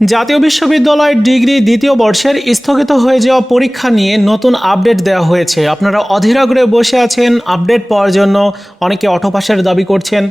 জাতীয় বিশ্ববিদ্যালয়ের ডিগ্রি দ্বিতীয় বর্ষের স্থগিত হয়ে যাওয়া পরীক্ষা নিয়ে নতুন আপডেট দেওয়া হয়েছে। আপনারা অধীরাগ্রে বসে আছেন, আপডেট পাওয়ার জন্য অনেকে অটোপাসের দাবি করছেন।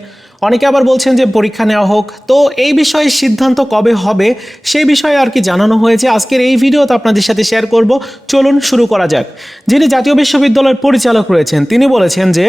অনেকে আবার বলছেন যে পরীক্ষা নেওয়া হোক। তো এই বিষয়ে সিদ্ধান্ত কবে হবে সেই বিষয়ে আর কি জানানো হয়েছে। আজকের এই ভিডিওতে আপনাদের সাথে শেয়ার করব। চলুন শুরু করা যাক। যিনি জাতীয় বিশ্ববিদ্যালয়ের পরিচালক রয়েছেন, তিনি বলেছেন যে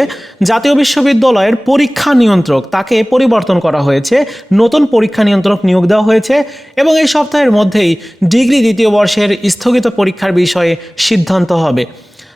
জাতীয় বিশ্ববিদ্যালয়ের পরীক্ষা নিয়ন্ত্রক, তাকে পরিবর্তন করা হয়েছে, নতুন পরীক্ষা নিয়ন্ত্রক নিয়োগ দেওয়া হয়েছে এবং এই সপ্তাহের মধ্যেই ডিগ্রি দ্বিতীয় বর্ষের স্থগিত পরীক্ষার বিষয়ে সিদ্ধান্ত হবে।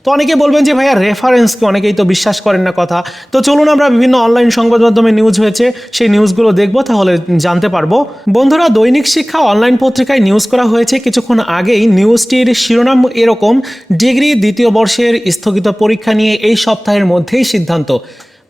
তো অনেকে বলবেন যে, ভাইয়া রেফারেন্সকে অনেকেই তো বিশ্বাস করেন না কথা। তো চলুন আমরা বিভিন্ন অনলাইন সংবাদ মাধ্যমে নিউজ হয়েছে, সেই নিউজগুলো দেখব, তাহলে জানতে পারব। বন্ধুরা, দৈনিক শিক্ষা অনলাইন পত্রিকায় নিউজ করা হয়েছে। কিছুক্ষণ আগেই নিউজটির শিরোনাম এরকম, ডিগ্রি দ্বিতীয় বর্ষের স্থগিত পরীক্ষা নিয়ে এই সপ্তাহের মধ্যেই সিদ্ধান্ত।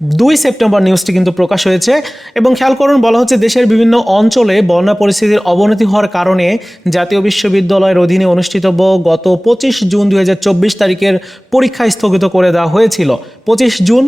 দুই সেপ্টেম্বর নিউজটি কিন্তু প্রকাশ হয়েছে এবং খেয়াল করুন, বলা হচ্ছে দেশের বিভিন্ন অঞ্চলে বন্যা পরিস্থিতির অবনতি হওয়ার কারণে জাতীয় বিশ্ববিদ্যালয়ের অধীনে অনুষ্ঠিতব্য গত পঁচিশ জুন দুই হাজার চব্বিশ তারিখের পরীক্ষা স্থগিত করে দেওয়া হয়েছিল। পঁচিশ জুন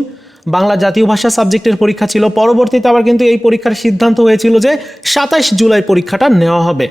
বাংলা জাতীয় ভাষা সাবজেক্টের পরীক্ষা ছিল, পরবর্তীতে আবার কিন্তু এই পরীক্ষার সিদ্ধান্ত হয়েছিল যে সাতাশ জুলাই পরীক্ষাটা নেওয়া হবে।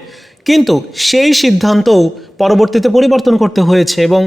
কিন্তু সেই সিদ্ধান্তও পরবর্তীতে পরিবর্তন করতে হয়েছে এবং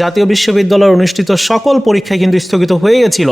জাতীয় বিশ্ববিদ্যালয়ের অনুষ্ঠিত সকল পরীক্ষায় কিন্তু স্থগিত হয়ে গেছিল।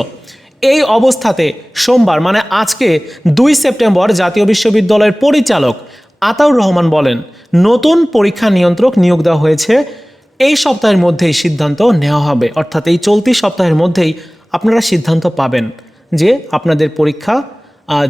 এই অবস্থাতে সোমবার মানে আজকে দুই সেপ্টেম্বর জাতীয় বিশ্ববিদ্যালয়ের পরিচালক আতাউর রহমান বলেন, নতুন পরীক্ষা নিয়ন্ত্রক নিয়োগ দেওয়া হয়েছে, এই সপ্তাহের মধ্যেই সিদ্ধান্ত নেওয়া হবে। অর্থাৎ এই চলতি সপ্তাহের মধ্যেই আপনারা সিদ্ধান্ত পাবেন যে আপনাদের পরীক্ষা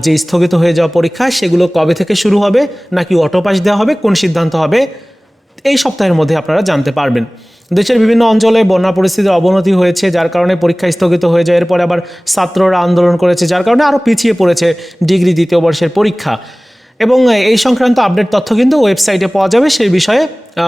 যে স্থগিত হয়ে যাওয়া পরীক্ষা, সেগুলো কবে থেকে শুরু হবে, নাকি অটোপাস দেওয়া হবে, কোন সিদ্ধান্ত হবে এই সপ্তাহের মধ্যে আপনারা জানতে পারবেন। দেশের বিভিন্ন অঞ্চলে বন্যা পরিস্থিতির অবনতি হয়েছে, যার কারণে পরীক্ষা স্থগিত হয়ে যায় এরপরে আবার ছাত্ররা আন্দোলন করেছে, যার কারণে আরও পিছিয়ে পড়েছে ডিগ্রি দ্বিতীয় বর্ষের পরীক্ষা। এবং এই সংক্রান্ত আপডেট তথ্য কিন্তু ওয়েবসাইটে পাওয়া যাবে, সেই বিষয়ে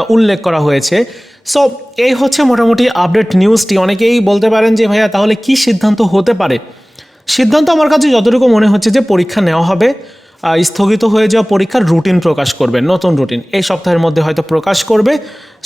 উল্লেখ করা হয়েছে। সো এই হচ্ছে মোটামুটি আপডেট নিউজটি। অনেকেই বলতে পারেন যে, ভাইয়া, তাহলে কি সিদ্ধান্ত হতে পারে? সিদ্ধান্ত আমার কাছে যতটুকু মনে হচ্ছে যে, পরীক্ষা নেওয়া হবে। স্থগিত হয়ে যাওয়া পরীক্ষার রুটিন প্রকাশ করবে নতুন রুটিন এই সপ্তাহের মধ্যে হয়তো প্রকাশ করবে।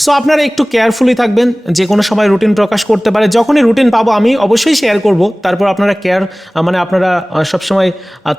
সো আপনারা একটু কেয়ারফুলি থাকবেন যে কোনো সময় রুটিন প্রকাশ করতে পারে। যখনই রুটিন পাবো, আমি অবশ্যই শেয়ার করব। তারপর আপনারা কেয়ার মানে আপনারা সবসময়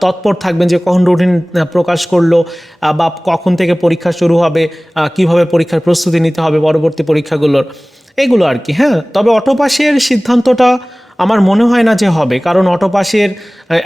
তৎপর থাকবেন যে কখন রুটিন প্রকাশ করল বা কখন থেকে পরীক্ষা শুরু হবে কীভাবে পরীক্ষার প্রস্তুতি নিতে হবে, পরবর্তী পরীক্ষাগুলোর। এগুলো আর কি হ্যাঁ। তবে অটোপাসের সিদ্ধান্তটা আমার মনে হয় না যে হবে, কারণ অটোপাসের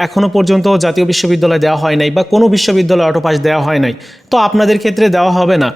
এখনও পর্যন্ত জাতীয় বিশ্ববিদ্যালয় দেওয়া হয় নাই বা কোনো বিশ্ববিদ্যালয়ে অটোপাস দেওয়া হয় নাই। তো আপনাদের ক্ষেত্রে দেওয়া হবে না।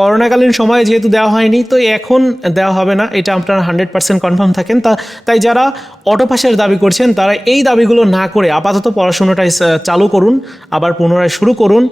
করোনাকালীন সময়ে যেহেতু দেওয়া হয়নি, তো এখন দেওয়া হবে না। এটা আপনারা হান্ড্রেড পার্সেন্ট কনফার্ম থাকেন। তা, তাই যারা অটোপাসের দাবি করছেন, তারা এই দাবিগুলো না করে আপাতত পড়াশুনোটাই চালু করুন, আবার পুনরায় শুরু করুন।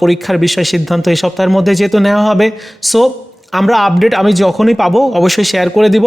পরীক্ষার বিষয় সিদ্ধান্ত এই সপ্তাহের মধ্যে যেহেতু নেওয়া হবে, সো আমরা আপডেট আমি যখনই পাবো অবশ্যই শেয়ার করে দিব।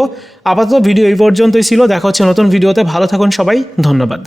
আপাতত ভিডিও এই পর্যন্তই ছিল। দেখা হচ্ছে নতুন ভিডিওতে ভালো থাকুন সবাই। ধন্যবাদ।